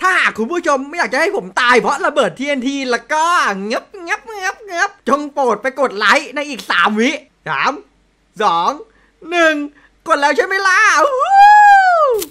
ถ้าหากคุณผู้ชมไม่อยากจะให้ผมตายเพราะระเบิด TNT แล้วก็เงับเงับเงับเงับจงโปรดไปกดไลค์ในอีก 3 วิสามสองหนึ่งกดแล้วใช่ไหมล่ะ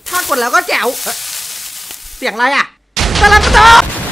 ถ้ากดแล้วก็แจ๋วเอ๊ะเสียงอะไรอะตะลับตะ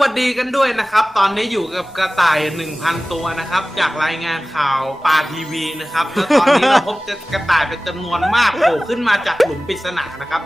วัสดีกันด้วยนะครับ ตอนนี้อยู่กับกระต่าย 1,000 ตัวนะครับ จากรายงานข่าวปาทีวีนะครับ แล้วตอนนี้เราพบกระต่ายเป็นจำนวนมากโผล่ขึ้นมาจากหลุมปริศนานะครับ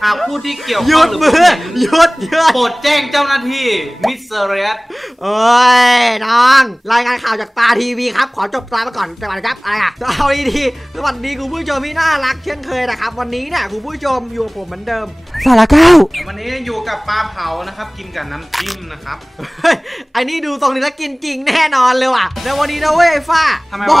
หากผู้ที่เกี่ยวหข้ยุองดหรือมืพบอเห็นหยุดหยุดโปรดแจ้งเจ้าหน้าที่มิสเตอร์เรสเอ้ยน้อง รายงานข่าวจากปาทีวีครับ ขอจบตามาก่อนสวัสดีครับอะไรอะเอาดีๆสวัสดีคุณผู้ชมที่น่ารักเช่นเคยนะครับ วันนี้เนี่ยคุณผู้ชมอยู่กับผมเหมือนเดิม สารเก้าวันนี้อยู่กับปลาเผานะครับ กินกับน้ำจิ้มนะครับเฮ้ยไอ้นี่ดูทรงนี้แล้วกินจริงแน่นอนเลยว่ะในวันนี้นะเว้ยไอ้ฟ้าทำไมบว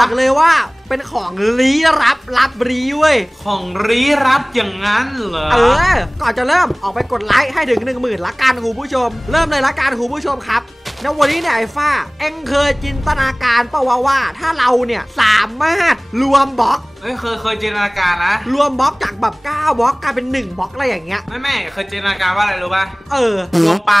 ะอกเลยว่าเป็นของลี้ลับลับรีเว้ยของรีรับอย่างนั้นเหรอเออก่อนจะเริ่มออกไปกดไลค์ให้ถึง 1 0,000ละกันคุณผู้ชม เริ่มเลยละกันคุณผู้ชมครับ แล้ววันนี้เนี่ยไอ้ฟ้าเอ็งเคยจินตนาการเปล่าวะว่า ถ้าเราเนี่ยสามารถรวมบล็อกเฮ้ยเคยเคยจินตนาการนะ รวมบล็อกจากแบบ9บล็อกกลายเป็น 1บล็อกอะไรอย่างเงี้ยแม่แม่เคยจินตนาการว่าอะไรรู้ป่ะเออ รวมปลา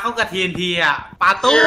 เข้ากับทีนทีอะปลาตู้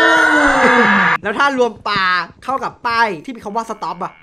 แล้วถ้ารวมปลาเข้ากับป้ายที่มีคำว่าสต็อปอะ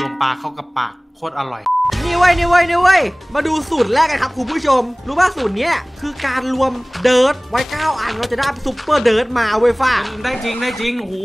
รวมปลาเข้ากับปากโคตรอร่อย นี่เว้ยนี่เว้ยนี่เว้ยมาดูสูตรแรกกันครับคุณผู้ชม รู้ว่าสูตรเนี้ยคือการรวมเดิร์ดไว้ 9 อันเราจะได้ซุปเปอร์เดิร์ดมาเว้ยฟ้า ได้จริงได้จริงโอ้โห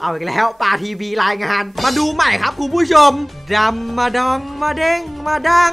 เอาอีกแล้วปาทีวีรายงาน มาดูใหม่ครับคุณผู้ชมดำมาดองมาเด้งมาดัง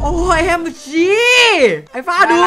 โอ้ยเอ็มจีไอ้ฟ้าดู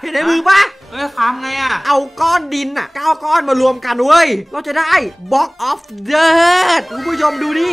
เห็นในมือปะเฮ้ยค้ามไงอะเอาก้อนดินอะเก้าก้อนมารวมกันเว้ย เราจะได้ Box of Dirt คุณผู้ชมดูดิ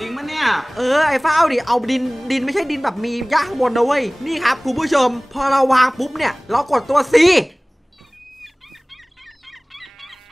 จริงปะเนี่ย เออ ไอ้ฟ้าเอาดิ เอาดินดินไม่ใช่ดินแบบมีย่างบนนะเว้ย นี่ครับคุณผู้ชม พอเราวางปุ๊บเนี่ย เรากดตัว C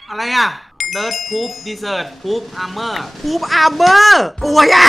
อะไรอะ เดิร์ดพูฟดีเซอร์พูฟอาร์เมอร์คูปอาร์เมอร์โอ้ยอะ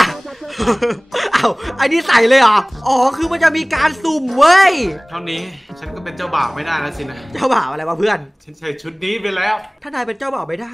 เอาไอ้นี่ใส่เลยเหรอ อ๋อ คือมันจะมีการสุ่มเว้ย เท่านี้ฉันก็เป็นเจ้าบ่าวไม่ได้แล้วสินะ เจ้าบ่าวอะไรวะเพื่อน ฉันใส่ชุดนี้ไปแล้ว ถ้านายเป็นเจ้าบ่าวไม่ได้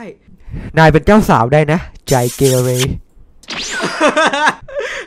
นายเป็นเจ้าสาวได้นะ ใจเกเร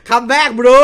come back bro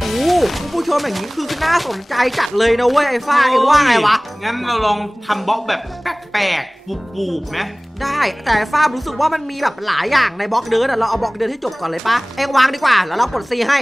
โอ้คุณผู้ชมอย่างนี้คือน่าสนใจจัดเลยนะเว้ยไอ้ฟ้าเอ็งว่าไงวะ งั้นเราลองทำบล็อกแบบแปลกๆบูบๆไหมได้แต่ฟ้ารู้สึกว่ามันมีแบบหลายอย่างในบล็อก dirt อะเราเอาบล็อก dirt ให้จบก่อนเลยปะเอ็งวางดีกว่า แล้วเรากด C ให้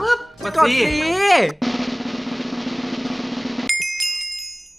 ปึ๊บมากดสิ C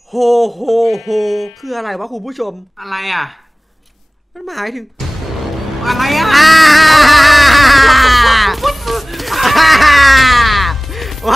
โฮโฮโฮคืออะไรวะคุณผู้ชม อะไรอะ มันหมายถึง อะไรอะ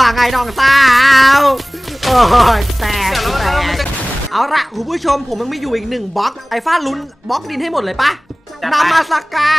ว่าไงน้องสาวโอ้ยแตกเดี๋ยวแตแล้วมันกจะเอาละคุณผู้ชมผมมันมีอยู่อีกหนึ่งบล็อกไอ้ฟ้าลุ้นบล็อกดินให้หมดเลยปะจัดไปนามาสกา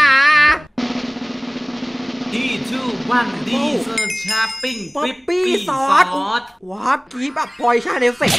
ที่ทูวันดีเซอร์ชาปิ้งป๊อปปิ๊ปปี้ปี้ซซออสสวัดกีบอัพพอยชาเอฟเฟก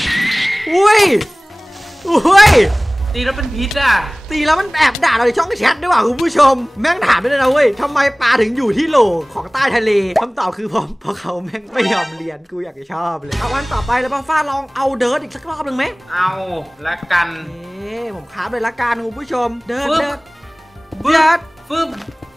อุ้ยอุ้ย ตีแล้วเป็นพิษอะ ตีแล้วมันแอบด่าเราในช่องแชทด้วยว่ะคุณผู้ชม แม่งถามด้วยนะเว้ยทำไมปลาถึงอยู่ที่โหลของใต้ทะเลคำตอบคือเพราะเพราะเขาแม่งไม่ยอมเรียนกูอยากจะชอบเลยเอาวันต่อไปแล้วป้าฟ้าลองเอาเดิร์ดอีกสักรอบหนึ่งไหมเอาละกันเอ๊ผมคราบเลยละกันคุณผู้ชม เดิร์ดฟึบเดิร์ดฟึเดิร์บด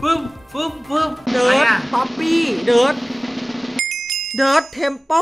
ฟึบฟึบฟึบฟึบเดิอะไรร์ดอะป๊อปปี้เดิร์ดเดิร์ดเทมโป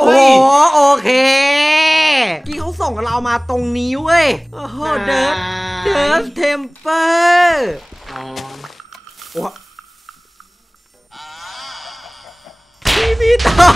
โอ้โอเคกี้เขาส่งเรามาตรงนี้เว้ย โอ้โห เดิร์ดเดิร์ดเทมเปอร์อ๋อโอ้พี่มีตา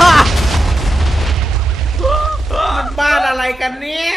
มันบ้านอะไรกันเนี่ย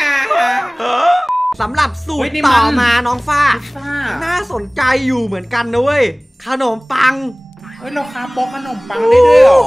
สำหรับสูตเฮ้รยนี่ต่อมันมาน้องฟ้าพิซซ่าน่าสนใจอยู่เหมือนกันนะเว้ย ขนมปัง เฮ้ย เราคาบล็อกขนมปังได้ด้วยเหรอ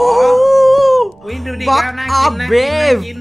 เฮ้ยดูดิ Box ก้าวน่า of กินน่ากินน่า Brave กิน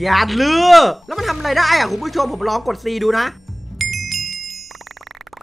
อย่าเลือ แล้วมันทำอะไรได้อะคุณผู้ชมผมลองกดซีดูนะ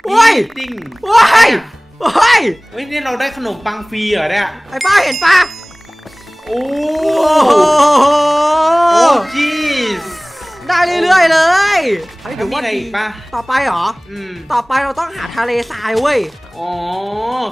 โอ้ยดิ้งโอ้ยโอ้ยเฮ้ยนี่เราได้ขนมปังฟรีเหรอเนี่ยไอ้ป้าเห็นปะโอ้โอ้โห โอ้จีส ได้เรื่อยๆเลยเฮ้ยแล้วถือมีว่าอะไรดีอีกปะต่อไปเหรออืมต่อไปเราต้องหาทะเลทรายเว้ยอ๋อ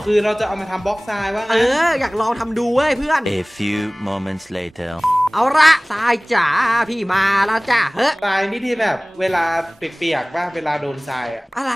คือเราจะเอามาทำบล็อกทรายว่าเอออยากลองทำดูเว้ยเพื่อน A few moments later. เอาละทรายจ๋าพี่มาแล้วจ้าเฮ้ยทรายนี่ที่แบบเวลาเปียกๆป่ะเวลาโดนทรายอะอะไร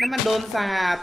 นั่นมันโดนสาด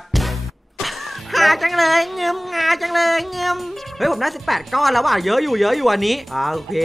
หาจังเลยเงิมงาจังเลยเงิมเฮ้ยผมได้ 18 ก้อนแล้วว่ะเยอะอยู่เยอะอยู่อันนี้อ่าโอเค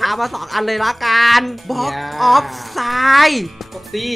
ครับมาสองอันเลยละกัน block of sand กด C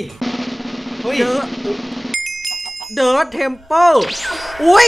เฮ้ย the the temple อุ้ย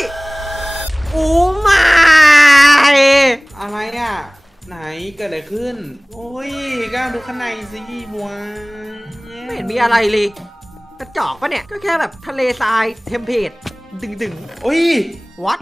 โอ้ไม่อะไรอะไหนเกิดอะไรขึ้น โอ้ยก้าวดูข้างในสิบัวไม่เห็นมีอะไรเลยกระจอกปะเนี่ย ก็แค่แบบทะเลทราย temple ดึงดึงโอ้ยวัด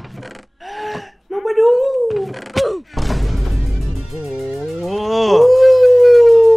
ลงมาดู โอ้โห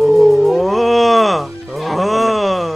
โอ้โห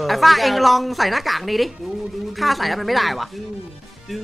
ไอ้ฟ้าเองลองใส่หน้ากากนี้ดิดูดูดูค่าใส่แล้วมันไม่ได้วะดูดู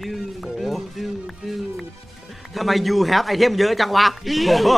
ดูโอ้ดูดูดูทำไม you have ไอเทมเยอะจังวะโอ้โห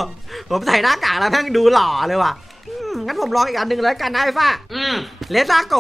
ผมใส่หน้ากากแล้วแม่งดูหล่อเลยว่ะอืมงั้นผมลองอีกอันหนึ่งแล้วกันนะไอ้ฟ้าอืมเลซาโก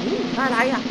อู้ได้อะไรอะ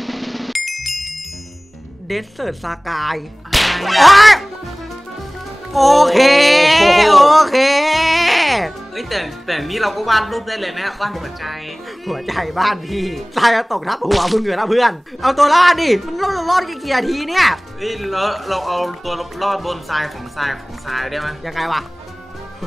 เดสเซิร์ตซากายอะไรโอ้อะยโอเค โอ้โห โอเค เอ้ยแต่แต่นี่เราก็วาดรูปได้เลยนะวาดหัวใจ หัวใจบ้านพี่ทรายจะตกทับหัวมึงเหรอนะเพื่อน เอาตัวรอดดิ มันรอดรอดกี่กี่นาทีเนี่ย เอ้ยแล้วเราเอาตัวรอดบนทรายของทรายของทรายได้ไหมยังไงวะ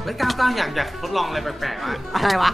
เฮ้ยก้าวก้าวอยากอยากทดลองอะไรแปลกๆอะอะไรวะ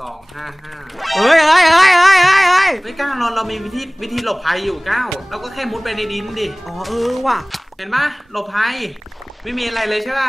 สองห้าห้าเฮ้ยเฮ้ยเฮ้ยเฮ้ยเฮ้ยเฮ้ยเฮ้ยก้าวเราเรามีวิธีวิธีหลบภัยอยู่ก้าวเราก็แค่มุดไปในดินดิ อ๋อเออว่ะ เห็นปะหลบภัย ไม่มีอะไรเลยใช่ปะ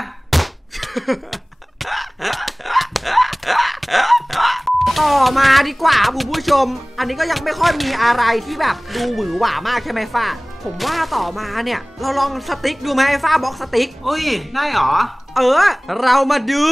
ต่อมาดีกว่าคุณผู้ชม อันนี้ก็ยังไม่ค่อยมีอะไรที่แบบดูหวือหวามากใช่ไหมฟ้า ผมว่าต่อมาเนี่ย เราลอง stick ดูไหมไอ้ฟ้า block stick เฮ้ย ได้เหรอ เออ เรามาดู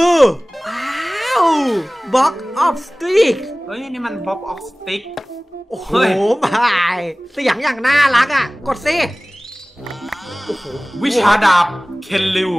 อ้า ว block of stick เฮ้ยนี่มัน block of stick โอ้โหเฮ้ยมายเสียงอย่างน่ารักอะ กดสิวิชาดาบ เคนริว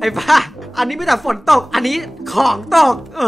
ไอ้ป้าอันนี้ไม่แต่ฝนตก อันนี้ของตก เอ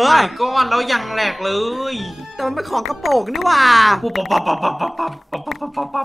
อไม่ก้อนแล้วยังแหลกเลย แต่มันเป็นของกระโปรงนี่หว่าปุ๊บปั๊บปั๊บปั๊บปั๊บปั๊บปั๊บปั๊บปั๊บปั๊บ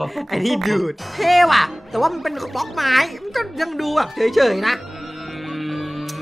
ปั๊บไอ้นี่ดูดเท่ว่ะ แต่ว่ามันเป็นบล็อกไม้ มันก็ยังดูแบบเฉยๆนะอื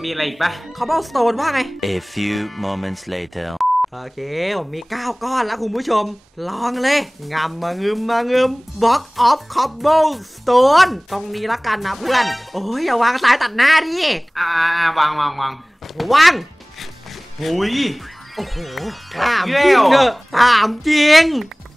มมีอะไรอีกปะ cobblestone ว่าไง A few moments later. โอเค ผมมี 9 ก้อนแล้วคุณผู้ชม ลองเลยงำมางึมมางึม block of cobblestone ตรงนี้ละกันนะเพื่อน โอ้ย อย่าวางสายตัดหน้าดิ อ่าวางวางวางวางหุยโอ้โหถามอีกจแล้ริงวเถอะถามจริง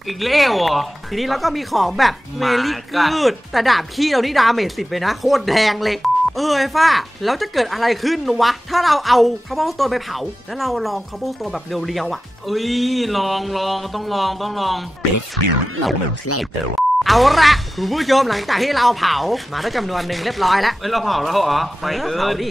อีกแล้วเหรอทีนี้เราก็มีของแบบเม My ลี่ God กืดแต่ดาบขี้เรานี่ดาเมจสิบเลยนะ โคตรแรงเลย เออไอ้ฟ้าแล้วจะเกิดอะไรขึ้นวะ ถ้าเราเอาคาร์บอนสโตนไปเผา แล้วเราลองคาร์บอนสโตนแบบเรียวๆอะเอ้ยลองลองต้องลองต้องลอง A few moments later. เอาละคุณผู้ชมหลังจากที่เราเผามาได้จำนวนหนึ่งเรียบร้อยแล้วเอ้ยเราเผาแล้วเหรอไปเออเกิเผานดิ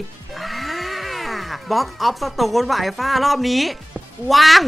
block of stone ว่ะไอ้ฟ้ารอบนี้วาง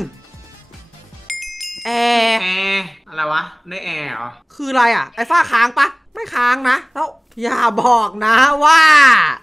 air air อะไรวะได้แอร์เหรอคืออะไรอะไอ้ฟ้าค้างปะไม่ค้างนะแล้ว อย่าบอกนะว่า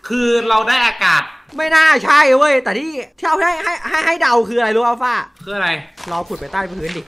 คือเราได้อากาศ ไม่น่าใช่เว้ย แต่ที่ที่เอาให้ให้ให้ให้เดาคืออะไรรู้อัลฟาคืออะไรลองขุดไปใต้พื้นดิ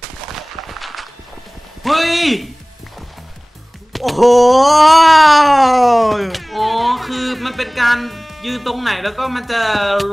เฮ้ย โอ้โห อ๋อ คือมันเป็นการ ยืนตรงไหนแล้วก็มันจะ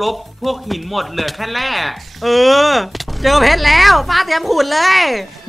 ลบพวกหินหมดเหลือแค่แร่เออ เจอเพชรแล้วฟ้าเตรียมขุดเลย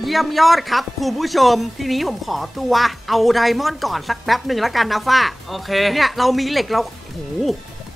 เยี่ยมยอดครับคุณผู้ชม ทีนี้ผมขอตัว เอาไดมอนด์ก่อนสักแป๊บหนึ่งแล้วกันนะฟ้าโอเค เนี่ยเรามีเหล็กเราโอ้โห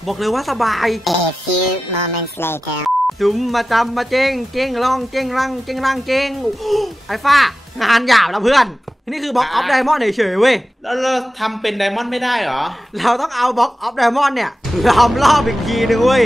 บอกเลยว่าสบาย A few moments later. จุ๋มมาจำมาเจ้งเจ้งร่องเจ้งรังเจ้งรังเจ้งโอ้โหไอ้ฟ้างานหยาบแล้วเพื่อน นี่คือ block of diamond เฉยๆเว้ย แล้วเราทำเป็น diamond ไม่ได้เหรอ เราต้องเอา block of diamond เนี่ยล้อมรอบอีกทีหนึงเว้ย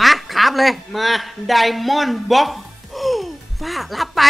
มาครับเลย มา diamond block ฟ้ารับไป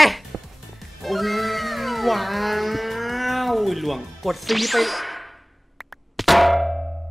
โอ้ว้าวหลวงกด C ไป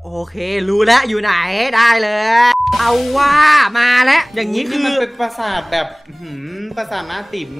โอเค รู้แล้วอยู่ไหนได้เลย เอาว่ามาแล้ว อย่างนี้คือมันเป็นปราสาทแบบอื้อหืมปราสาทหน้าติ๋ม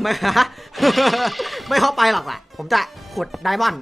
ไม่ไม่เข้าไปหรอกล่ะ ผมจะขุดไดมอนด์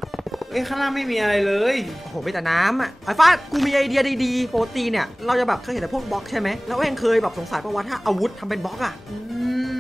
เอ้ยข้างล่างไม่มีอะไรเลยโอ้โหมีแต่น้ำอะไอ้ฟ้ากูมีไอเดียดีๆปกติเนี่ย เราจะแบบเคยเห็นแต่พวกบล็อกใช่ไหมแล้วเองเคยแบบสงสัยประวัติถ้าอาวุธทำเป็นบล็อกอะอื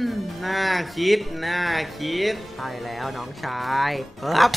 มน่าคิด น่าคิด ใช่แล้วน้องชายครับ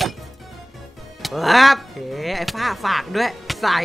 ครับเฮ้ไอ้ฝ้าฝากด้วย ใส่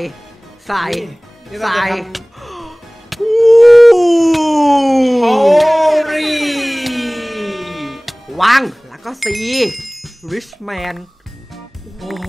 ใส่ ใส่โอ้รีวางแล้วก็สีริชแมน โอ้โห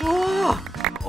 โอ้โห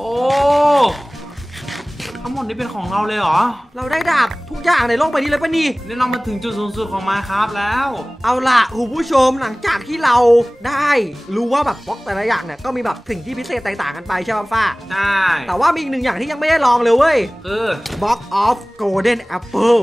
ทั้งหมดนี้เป็นของเราเลยเหรอ เราได้ดาบทุกอย่างในโลกใบนี้เลยปะนี่นี่เรามาถึงจุดสูงสุดของมาครับแล้ว เอาล่ะคุณผู้ชมหลังจากที่เราได้รู้ว่าแบบบล็อกแต่ละอย่างเนี่ยก็มีแบบสิ่งที่พิเศษแตกต่างกันไปใช่ไหมฟ้า ใช่ แต่ว่ามีอีกหนึ่งอย่างที่ยังไม่ได้ลองเลยเว้ย คือ Box of Golden Apple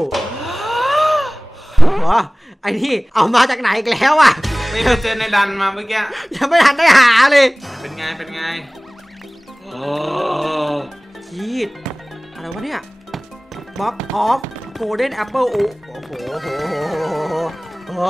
ว้าไอ้นี่เอามาจากไหนอีกแล้วอะไม่ไปเจอในดันมาเมื่อกี้ยังไม่ทันได้หาเลย เป็นไงเป็นไงโอ้ชีด อะไรวะเนี่ย Box of Golden Apple โอ้โหโอ้โหโอ้โหโอ้โห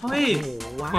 เฮ้ยโอ้โหว้าว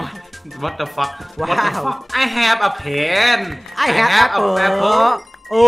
What the fuck ว้าว What the fuck I have a pen I have apple apple โอ้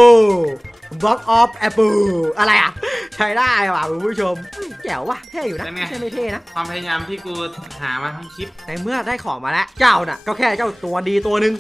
Box of Apple อะไรอะ ใช้ได้ว่ะคุณผู้ชมเฮ้ยแจ๋วว่ะเท่อยู่นะเป็นไงไม่ใช่ไม่เท่นะ ความพยายามที่กูหามาทั้งคลิปในเมื่อได้ของมาแล้ว เจ้าน่ะ ก็แค่เจ้าตัวดีตัวหนึ่ง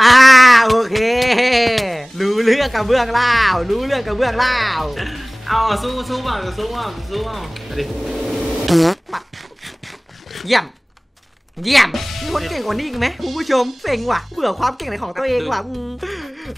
อ่าโอเค รู้เรื่องกับเบื้องล่าวรู้เรื่องกับเบื้องล่าวเอาสู้สู้บ้างสู้บ้างสู้บ้างมาดิเยี่ยม เยี่ยมมีคนเก่งกว่านี้อีกไหมคุณผู้ชมเซ็งว่ะ เบื่อความเก่งในของตัวเองว่ะอืม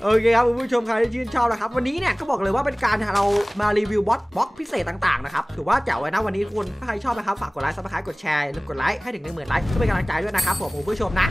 โอเคครับคุณผู้ชมใครที่ชื่นชอบนะครับ วันนี้เนี่ยก็บอกเลยว่าเป็นการเรามารีวิวบล็อกบล็อกพิเศษต่างๆนะครับถือว่าแจ๋วไว้นะวันนี้ทุกคนถ้าใครชอบนะครับฝากกดไลค์ subscribe กดแชร์อย่าลืมกดไลค์ให้ถึงหนึ่งหมื่นไลค์เพื่อเป็นกำลังใจด้วยนะครับผมคุณผู้ชมนะ